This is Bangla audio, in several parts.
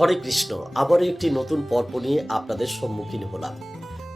হরে কৃষ্ণ, আবারও একটি নতুন পর্ব নিয়ে আপনাদের সম্মুখীন হলাম।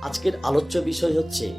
আজকের আলোচ্য বিষয় হচ্ছে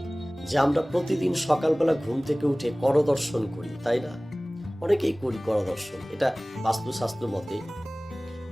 যে আমরা প্রতিদিন সকালবেলা ঘুম থেকে উঠে করদর্শন করি, তাই না? অনেকেই করি করদর্শন, এটা বাস্তুশাস্ত্র মতে।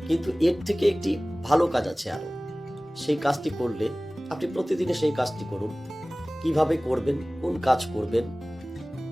কিন্তু এর থেকে একটি ভালো কাজ আছে আরও। সেই কাজটি করলে, আপনি প্রতিদিনে সেই কাজটি করুন। কীভাবে করবেন, কোন কাজ করবেন,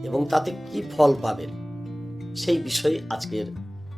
এবং তাতে কি ফল পাবেন, সেই বিষয়ে আজকের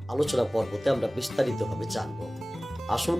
আলোচনা পর্বতে আমরা বিস্তারিতভাবে জানব। আসুন,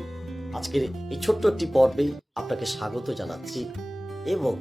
আজকের এই ছোট্ট একটি পর্বে আপনাকে স্বাগত জানাচ্ছি এবং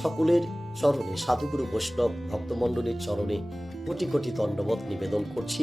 সকলের চরণে, সাধুগুরু বৈষ্ণব ভক্তমণ্ডলীর চরণে কোটি কোটি দণ্ডবত নিবেদন করছি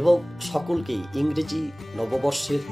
এবং সকলকেই ইংরেজি নববর্ষের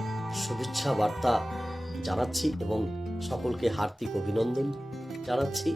শুভেচ্ছা বার্তা জানাচ্ছি এবং সকলকে হার্দিক অভিনন্দন জানাচ্ছি।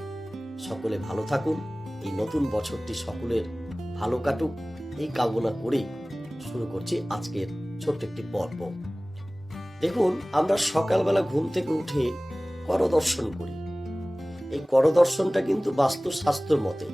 সকলে ভালো থাকুন, এই নতুন বছরটি সকলের ভালো কাটুক, এই কামনা করেই শুরু করছি আজকের ছোট্ট একটি পর্ব। দেখুন, আমরা সকালবেলা ঘুম থেকে উঠে করদর্শন করি। এই করদর্শনটা কিন্তু বাস্তু বাস্তুশাস্ত্র মতে।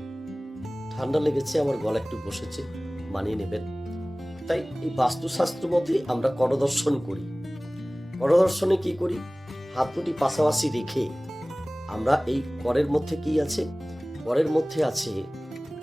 ঠান্ডা লেগেছে, আমার গলা একটু বসেছে, মানিয়ে নেবেন। তাই এই বাস্তুশাস্ত্র মতে আমরা করদর্শন করি। করদর্শনে কি করি? হাত দুটি পাশাপাশি রেখে আমরা এই করের মধ্যে কি আছে? করের মধ্যে আছে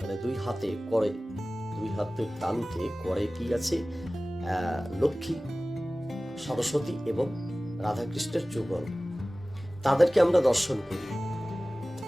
মানে দুই হাতে করে, দুই হাতে টানতে করে কি আছে? লক্ষ্মী সরস্বতী এবং রাধাকৃষ্ণের যুগল। তাদেরকে আমরা দর্শন করি।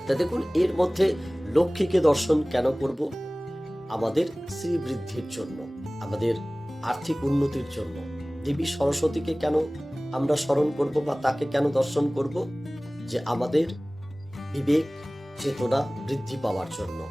তা দেখুন, এর মধ্যে লক্ষ্মীকে দর্শন কেন করব? আমাদের শ্রীবৃদ্ধির জন্য, আমাদের আর্থিক উন্নতির জন্য। দেবী সরস্বতীকে কেন আমরা স্মরণ করব বা তাকে কেন দর্শন করব? যে আমাদের বিবেক, চেতনা বৃদ্ধি পাওয়ার জন্য।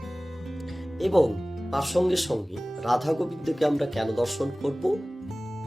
এবং তার সঙ্গে সঙ্গে রাধা গোবিন্দকে আমরা কেন দর্শন করব?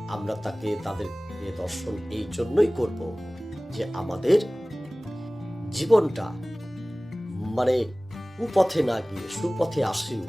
আমরা তাকে, তাদেরকে দর্শন এই জন্যই করব যে আমাদের জীবনটা মানে কুপথে না গিয়ে সুপথে আসি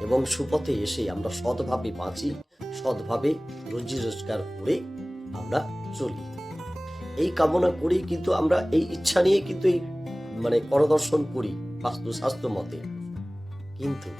এবং সুপথে এসে আমরা সৎভাবে বাঁচি, সৎভাবে রুজি রোজগার করে আমরা চলি। এই কামনা করেই কিন্তু আমরা এই ইচ্ছা নিয়ে কিন্তু এই মানে করদর্শন করি বাস্তুশাস্ত্র মতে। কিন্তু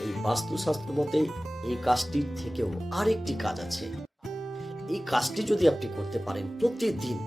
এই বাস্তুশাস্ত্র মতে এই কাজটির থেকেও আরেকটি কাজ আছে। এই কাজটি যদি আপনি করতে পারেন প্রতিদিন,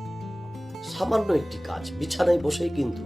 সামান্য একটি কাজ, বিছানায় বসেই কিন্তু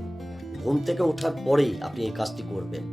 ঘুম থেকে ওঠার পরেই আপনি এই কাজটি করবেন।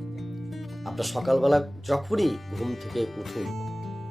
আপনার সকালবেলা যখনই ঘুম থেকে উঠুন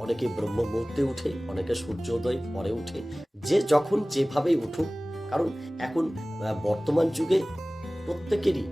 অনেকে ব্রহ্ম মুহূর্তে উঠে, অনেকে সূর্যোদয় পরে উঠে, যে যখন যেভাবেই উঠুক, কারণ এখন বর্তমান যুগে প্রত্যেকেরই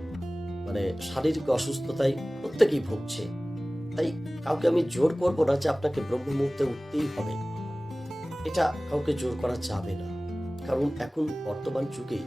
মানে শারীরিক অসুস্থতায় প্রত্যেকেই ভুগছে। তাই কাউকে আমি জোর করব না যে আপনাকে ব্রহ্ম মুহূর্তে উঠতেই হবে। এটা কাউকে জোর করা যাবে না। কারণ এখন বর্তমান যুগে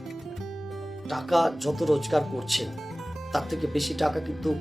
টাকা যত রোজগার করছেন, তার থেকে বেশি টাকা কিন্তু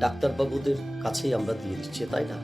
ডাক্তারবাবুদের কাছেই আমরা দিয়ে দিচ্ছি, তাই না?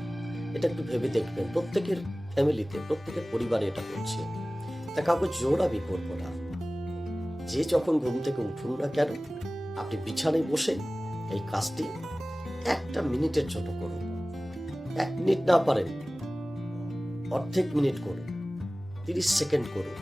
এটা একটু ভেবে দেখবেন। প্রত্যেকের ফ্যামিলিতে, প্রত্যেকের পরিবারে এটা করছে। তা কাউকে জোর আমি করব না। যে যখন ঘুম থেকে উঠুন না কেন, আপনি বিছানায় বসে এই কাজটি একটা মিনিটের জন্য করুন। এক মিনিট না পারেন, অর্ধেক মিনিট করুন। তিরিশ সেকেন্ড করুন।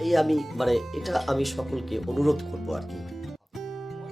এই আমি মানে এটা আমি সকলকে অনুরোধ করব আর কি।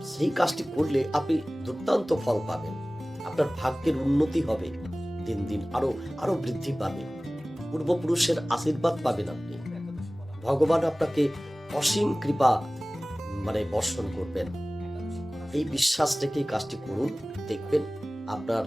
সেই কাজটি করলে আপনি দুর্দান্ত ফল পাবেন। আপনার ভাগ্যের উন্নতি হবে। দিন দিন আরও আরও বৃদ্ধি পাবে। পূর্বপুরুষের আশীর্বাদ পাবেন আপনি। ভগবান আপনাকে অসীম কৃপা মানে বর্ষণ করবেন। এই বিশ্বাস রেখে কাজটি করুন, দেখবেন আপনার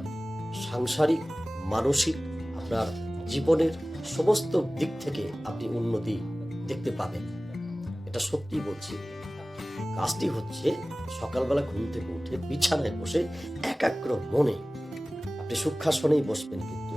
সাংসারিক, মানসিক, আপনার জীবনের সমস্ত দিক থেকে আপনি উন্নতি দেখতে পাবেন। এটা সত্যি বলছি। কাজটি হচ্ছে সকালবেলা ঘুম থেকে উঠে বিছানায় বসে একাগ্র মনে আপনি সূক্ষাসনেই বসবেন কিন্তু।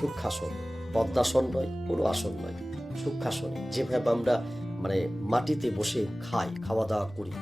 সূক্ষাসন পদ্মাসন নয়, কোনো আসন নয়। সূক্ষাসনে যেভাবে আমরা মানে মাটিতে বসে খাই খাওয়া দাওয়া করি,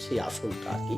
সেই আসনটা আর কি।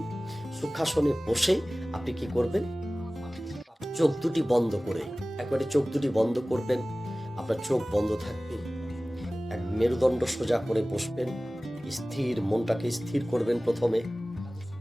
সূক্ষাসনে বসে আপনি কি করবেন? চোখ দুটি বন্ধ করে, একবারে চোখ দুটি বন্ধ করবেন আপনার চোখ বন্ধ থাকবে। এক মেরুদণ্ড সোজা করে বসবেন। স্থির মনটাকে স্থির করবেন প্রথমে।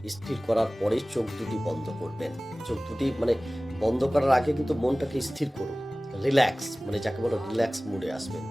স্থির করার পরে চোখ দুটি বন্ধ করবেন। চোখ দুটি মানে বন্ধ করার আগে কিন্তু মনটাকে স্থির করুন। রিল্যাক্স মানে যাকে বলো রিল্যাক্স মুডে আসবেন।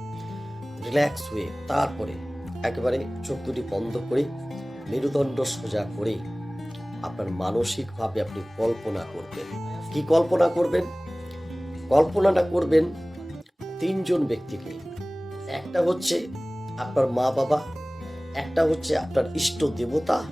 রিল্যাক্স হয়ে তারপরে একেবারে চোখ দুটি বন্ধ করে মেরুদণ্ড সোজা করে আপনার মানসিকভাবে আপনি কল্পনা করবেন। কি কল্পনা করবেন? কল্পনাটা করবেন তিনজন ব্যক্তিকে। একটা হচ্ছে আপনার মা বাবা, একটা হচ্ছে আপনার ইষ্ট দেবতা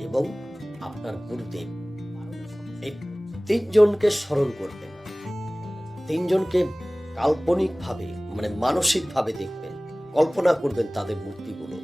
এবং আপনার গুরুদেব। এই তিনজনকে স্মরণ করবেন। তিনজনকে কাল্পনিকভাবে মানে মানসিকভাবে দেখবেন। কল্পনা করবেন তাদের মূর্তিগুলো,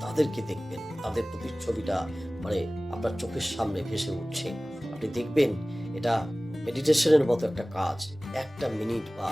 তাদেরকে দেখবেন। তাদের প্রতিচ্ছবিটা মানে আপনার চোখের সামনে ভেসে উঠছে। আপনি দেখবেন এটা মেডিটেশনের মতো একটা কাজ, একটা মিনিট বা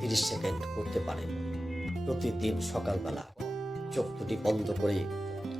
তিরিশ সেকেন্ড করতে পারেন। প্রতিদিন সকালবেলা চোখ দুটি বন্ধ করে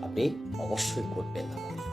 আপনি অবশ্যই করবেন।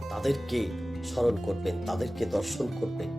তাদেরকে স্মরণ করবেন, তাদেরকে দর্শন করবেন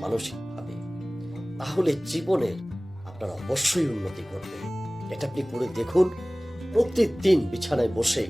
মানসিকভাবে। তাহলে জীবনের আপনার অবশ্যই উন্নতি করবে এটা আপনি করে দেখুন, প্রতিদিন বিছানায় বসে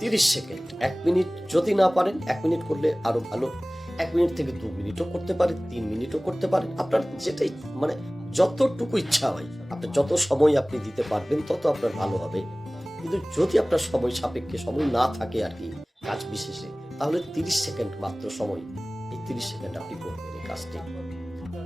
তিরিশ সেকেন্ড, এক মিনিট যদি না পারেন, এক মিনিট করলে আরও ভালো। এক মিনিট থেকে দু মিনিটও করতে পারেন, তিন মিনিটও করতে পারেন। আপনার যেটাই মানে যতটুকু ইচ্ছা হয় আপনার যত সময় আপনি দিতে পারবেন, তত আপনার ভালো হবে। কিন্তু যদি আপনার সময় সাপেক্ষে সময় না থাকে আর কি কাজ বিশেষে, তাহলে তিরিশ সেকেন্ড মাত্র সময়, এই তিরিশ সেকেন্ড আপনি করবেন, এই কাজটি।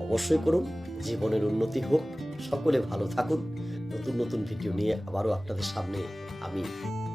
অবশ্যই করুন, জীবনের উন্নতি হোক, সকলে ভালো থাকুন। নতুন নতুন ভিডিও নিয়ে আবারও আপনাদের সামনে আমি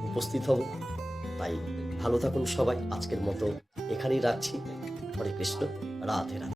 উপস্থিত হব। তাই ভালো থাকুন সবাই, আজকের মতো এখানেই রাখছি। হরে কৃষ্ণ, রাধে রাধে।